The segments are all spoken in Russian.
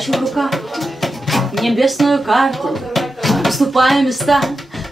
Прячу в руках небесную карту, Уступая места,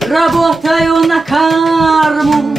работаю на карму.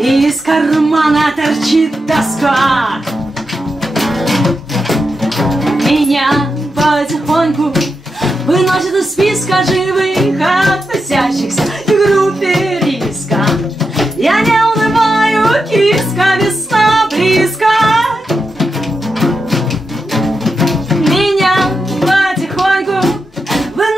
И из кармана торчит доска. Меня потихоньку выносят из списка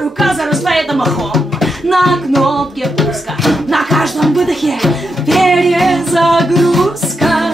рука зарастает махом на кнопке пуска. На каждом выдохе перезагрузка.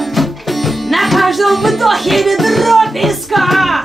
На каждом вдохе ведро песка.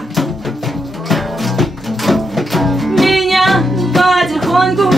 Меня потихоньку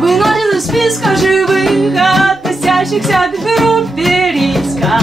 выносят из списка живых, относящихся к группе риска.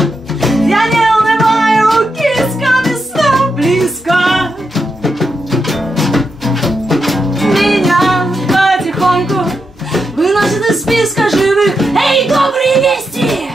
Списка живых. Эй, добрые вести!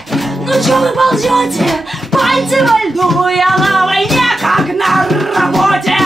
Ну чё вы ползете? Пальцы во льду, я на войне, как на работе.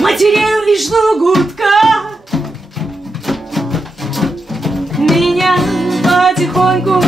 Матерею и жду гудка. Меня потихоньку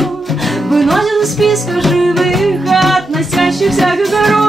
выносят из списка живых, относящихся к группе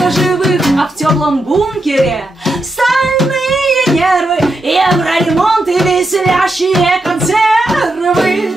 списка живых, а в теплом бункере стальные нервы, евроремонт и веселящие консервы.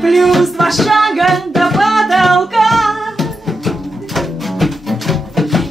Плюс два шага до потолка.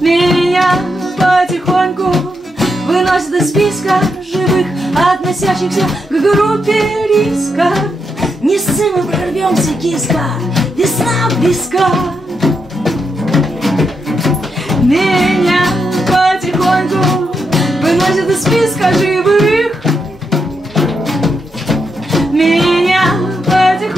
Меня потихоньку выносят из списка живых, относящихся к группе риска. Не ссы мы прорвемся, киска, весна близка. значит, из списка живых.